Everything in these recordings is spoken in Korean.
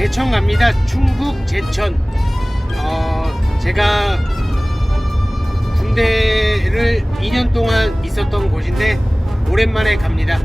제천 갑니다. 충북 제천. 어, 제가 군대를 2년 동안 있었던 곳인데 오랜만에 갑니다.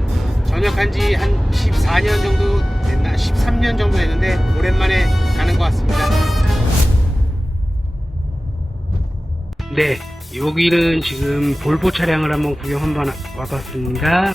전역한 지 한 14년 정도 됐나? 13년 정도 됐는데 오랜만에 가는 것 같습니다. 네, 여기는 지금 볼보 차량을 한번 구경 한번 와봤습니다.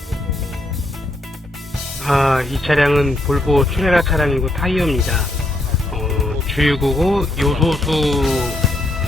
아, 이 차량은 볼보 트레라 차량이고 타이어입니다. 어, 주유구고 요소수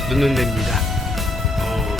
넣는 데입니다. 어,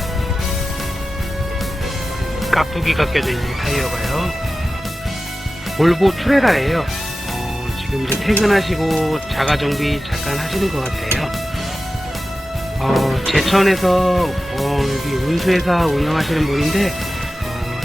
깍두기가 껴져 있는 타이어가요. 볼보 트레라예요. 어, 지금 이제 퇴근하시고 자가 정비 잠깐 하시는 것 같아요. 어, 제천에서 어, 여기 운수회사 운영하시는 분인데 어,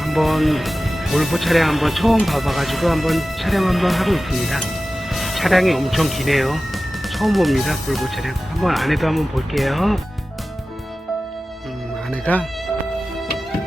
한번 볼보 차량 한번 처음 봐봐가지고 한번 촬영 한번 하고 있습니다. 차량이 엄청 기네요. 처음 봅니다. 볼보 차량. 한번 안에도 한번 볼게요. 음, 안에가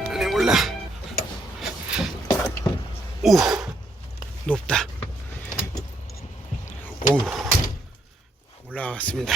안에 올라. 오, 높다. 오, 올라왔습니다.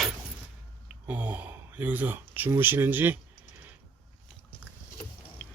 어, 여기서 주무시는지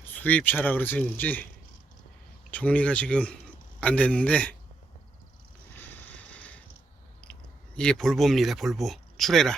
수입차라 그러시는지 정리가 지금 안 됐는데 이게 볼보입니다 볼보. 추레라.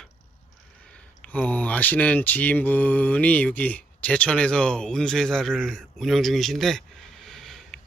어, 아시는 지인분이 여기 제천에서 운수회사를 운영 중이신데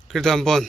그래도 한번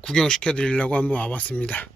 구경시켜 드리려고 한번 와봤습니다.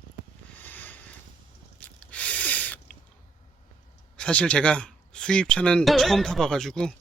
사실 제가 수입차는 처음 타봐가지고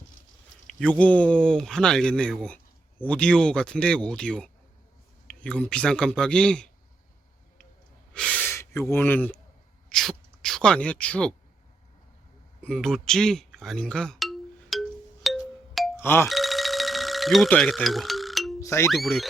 요거 하나 알겠네 요거 오디오 같은데 오디오. 이건 비상 깜빡이. 요거는 축, 축 아니야 축. 노찌 아닌가? 아 요것도 알겠다 요거. 사이드 브레이크.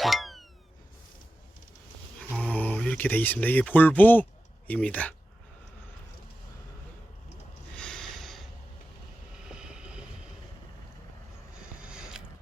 어 이렇게 돼 있습니다. 이게 볼보입니다.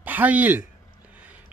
파일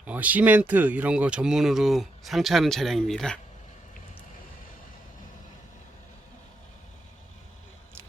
어, 시멘트 이런 거 전문으로 상차하는 차량입니다.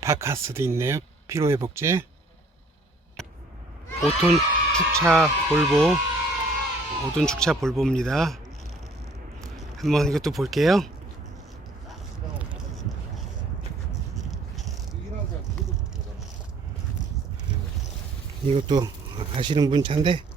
바카스도 있네요. 피로회복제. 5톤 축차 볼보. 5톤 축차 볼보입니다. 한번 이것도 볼게요. 이것도 아시는 분 차인데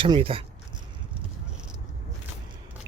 축차입니다.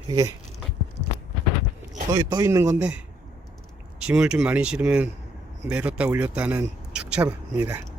이게 떠, 떠 있는 건데 짐을 좀 많이 실으면 내렸다 올렸다 하는 축차입니다.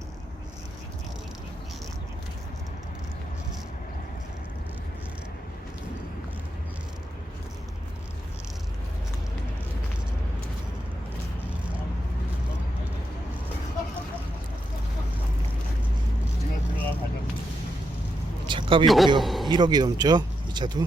값이 무려 1억이 넘죠. 이 차도.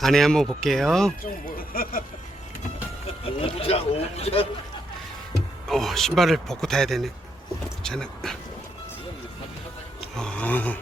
안에 한번 볼게요. 오부장 오부장 어, 신발을 벗고 타야 되네. 괜찮아. 어,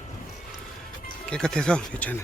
깨끗해서 괜찮아.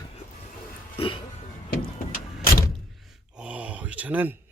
어, 이 차는 가-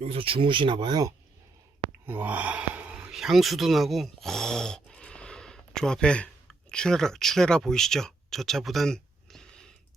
여기서 주무시나 봐요. 와, 향수도 나고, 어, 저 앞에 추레라, 추레라 보이시죠? 저 차보단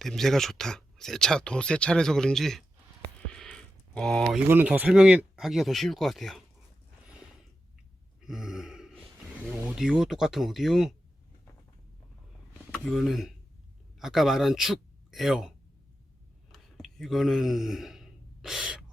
냄새가 좋다. 새 차, 더 새 차라서 그런지 어, 이거는 더 설명하기가 더 쉬울 것 같아요. 음, 이 오디오, 똑같은 오디오. 이거는, 아까 말한 축 에어. 이거는,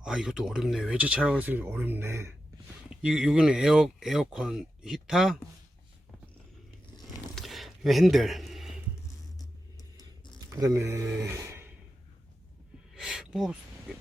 아, 이것도 어렵네. 외제차라고 해서 어렵네. 이, 여기는 에어, 에어컨, 히터, 이 핸들. 그 다음에, 뭐,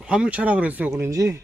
화물차라 그래서 그런지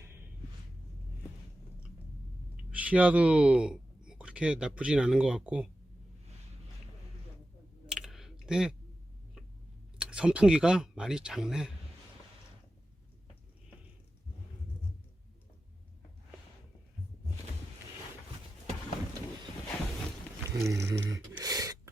시야도 그렇게 나쁘진 않은 것 같고 근데 선풍기가 많이 작네 음,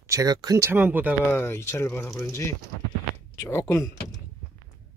제가 큰 차만 보다가 이 차를 봐서 그런지 조금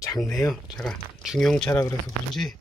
작네요. 차가 중형차라 그래서 그런지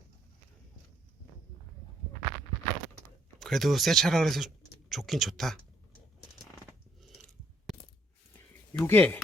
그래도 새 차라 그래서 좋긴 좋다. 요게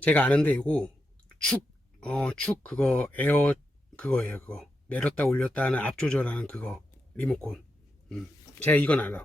제가 아는데 요거 축, 어, 축 그거 에어 그거예요. 그거 내렸다 올렸다 하는 앞 조절하는 그거 리모컨. 음, 제가 이건 알아.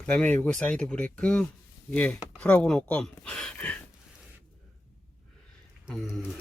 그 다음에 요거 사이드 브레이크. 이게 프라보노 껌. 음,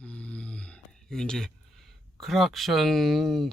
음, 이거 이제 크락션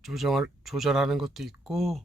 조정을 조절하는 것도 있고.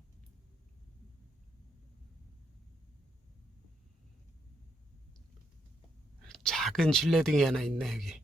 작은 실내등이 하나 있네 여기.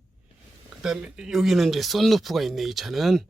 그 다음에 여기는 이제 썬루프가 있네 이 차는.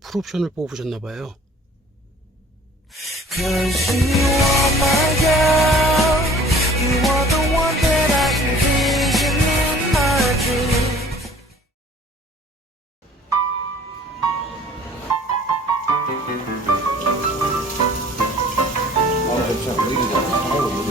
풀옵션을 뽑으셨나봐요 My girl. You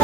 are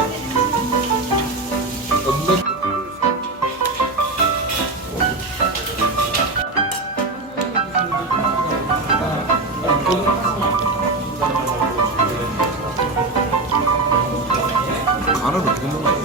간은 어떻게 먹는 거예요?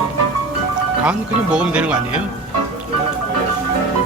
간 그냥 먹으면 되는 거 아니에요?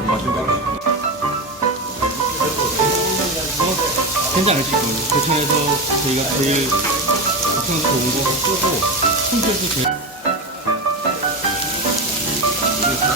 맛있다. 거예요. 그 차에서 저희가 제일 합성 좋은 거 쓰고 품질도 제일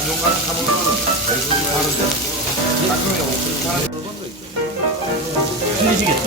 용가는 사 먹는 거는 외국인 하는데 가끔에 오픈 하는 것도 있죠. 틀리시겠죠?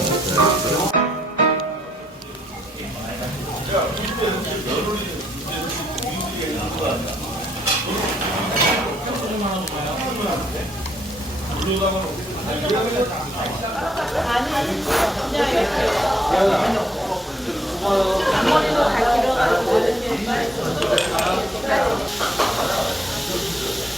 앞머리도 다 길어가지고 모든 게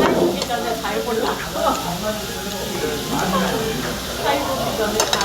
살기 전에 잘 골라서 살기 전에 잘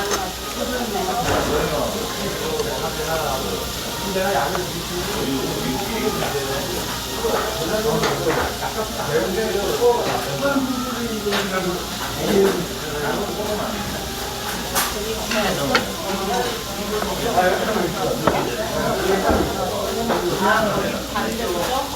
반대로